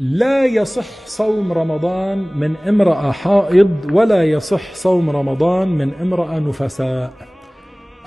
لا يصح صوم رمضان من امرأة حائض ولا يصح صوم رمضان من امرأة نفساء.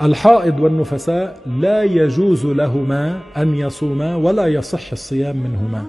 الحائض والنفساء لا يجوز لهما أن يصوما ولا يصح الصيام منهما.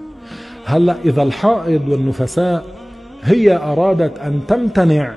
هلأ إذا الحائض والنفساء هي أرادت أن تمتنع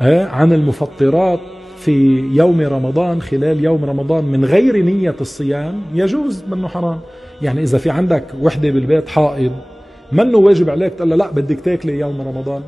عن المفطرات في يوم رمضان خلال يوم رمضان من غير نية الصيام يجوز منه حرام. يعني إذا في عندك وحدة بالبيت حائض منه واجب عليك تقول لا بدك تاكلي يوم رمضان.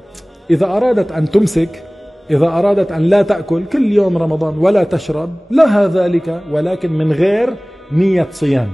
إذا أرادت أن تمسك إذا أرادت أن لا تأكل كل يوم رمضان ولا تشرب لها ذلك ولكن من غير نية صيام.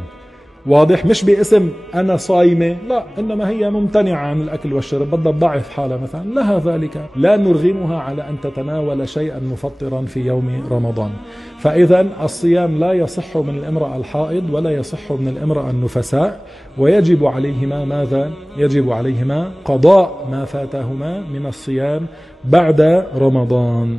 واضح؟ مش باسم أنا صايمة لا إنما هي ممتنعة عن الأكل والشرب. بدها تضعف حالها مثلا. لها ذلك. لا نرغمها على أن تتناول شيئا مفطرا في يوم رمضان. فإذا الصيام لا يصح من الامرأة الحائض ولا يصح من الامرأة النفساء ويجب عليهما ماذا؟ يجب عليهما قضاء ما فاتهما من الصيام بعد رمضان.